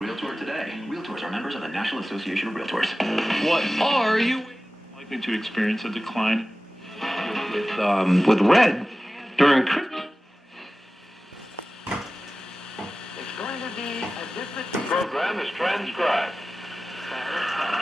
Realtor today. Realtors are members of the National Association of Realtors. What are you likely to experience a decline With um, with red during Christmas. It's going to be a different program is transcribed.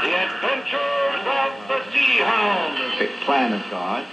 The Adventures of the Sea Hound. plan of God.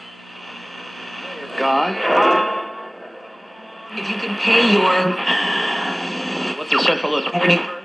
God. If you can pay your What's the central limit?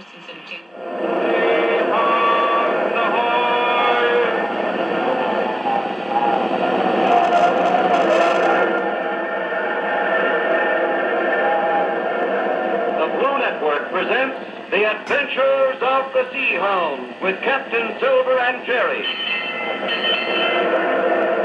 Network presents The Adventures of the Sea Hound with Captain Silver and Jerry.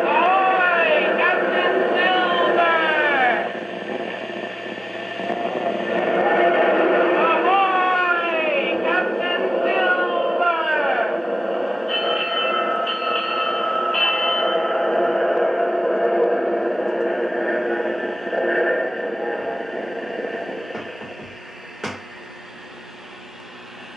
Ahoy, Captain Silver! Ahoy, Captain Silver!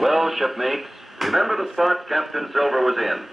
Well, shipmates, remember the spot Captain Silver was in.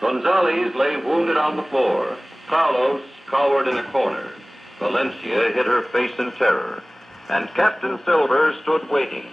Gonzales lay wounded on the floor. Carlos cowered in a corner. Valencia hid her face in terror. And Captain Silver stood waiting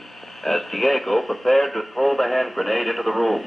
as Diego prepared to throw the hand grenade into the room.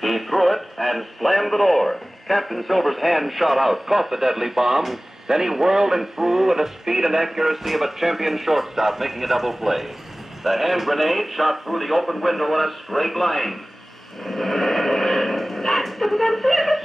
He threw it and slammed the door. Captain Silver's hand shot out, caught the deadly bomb. Then he whirled and threw with the speed and accuracy of a champion shortstop making a double play. The hand grenade shot through the open window in a straight line.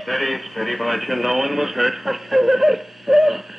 Steady, steady, Valencia. No one was hurt.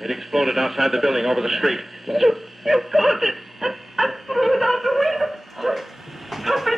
It exploded outside the building over the street. You, you caused it. I threw it out the window.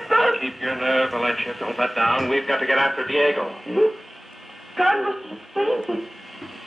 Now keep your nerve, Valencia. Don't let down. We've got to get after Diego. Carlos is fainting.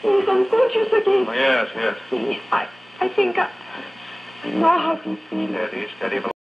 He's unconscious again. Oh, yes, yes. I, I think I, I know how to feel. Steady, steady,